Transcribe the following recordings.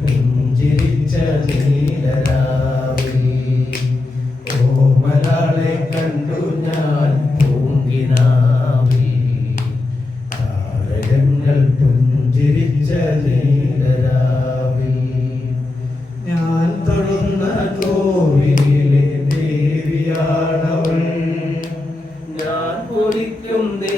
പുഞ്ചിരിച്ച നീലരാവിൽ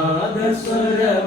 നാദസ്വരമേളമിട്ടു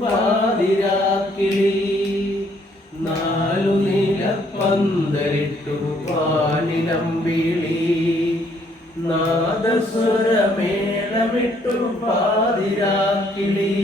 പാതിരാക്കിളി. നാലു നില പന്തരിട്ടു പാനിലം വിളി നാദസ്വരമേളമിട്ടു പാതിരാക്കിളി.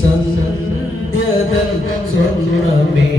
സന്ധ്യതൻ സ്വർണമേടയിൽ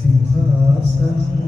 ഭഗ്നസിംഹാസനം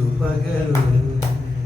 മധു പകരു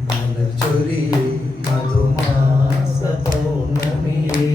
മലച്ചൊരിയെ മധുമാസ പൗർണമിയെ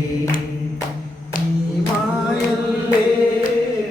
നീ മായല്ലേ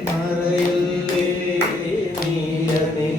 മറയല്ലേ നീലനിലാവൊളിയെ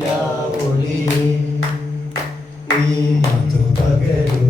നീ മധു പകരു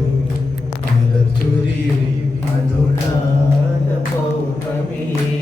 മലച്ചൊരിയെ മധുരാജ പൗർണമിയെ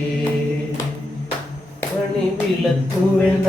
വിളക്കു വേണ്ട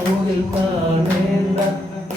മുകിൽ കാണേണ്ട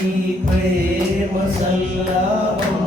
ഈ പ്രേമ സല്ലാപം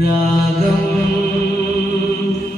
രാഗം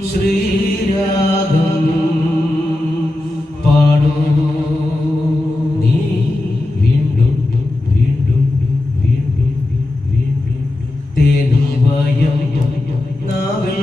ശ്രീരാഗം പാടൂ നീ വീണ്ടും വീണ്ടും വീണ്ടും വീണ്ടും തേനും വയം നാവിൽ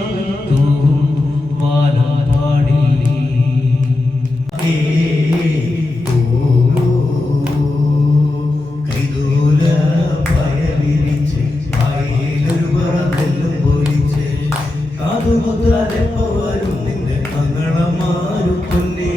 കാതുകുത്താരെപ്പോ വരും നിന്റെ മംഗളമാരു പൊന്നേ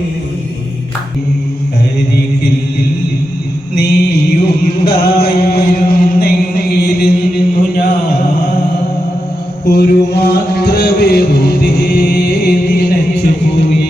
അരികിൽ നീയുണ്ടായിരുന്നെങ്കിലിന്നു ഞാൻ ഒരു മാത്രമേ വെറുതെ നിനച്ചുപോയി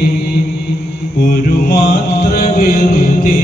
ഒരു മാത്രമേ വെറുതെ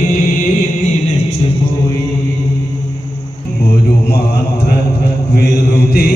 നിനച്ചുപോയി ഒരു മാത്ര വെറുതെ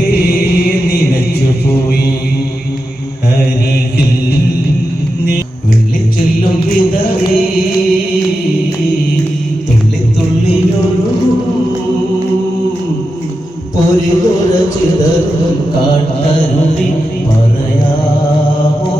തുറച്ചിതറും കാട്ടരുതി പറയാമോ?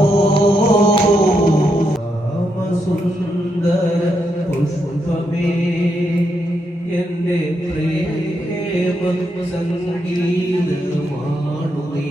സുന്ദര പുഷ്പമേ എന്റെ പ്രേമ സംഗീതമാണു നീ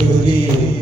to the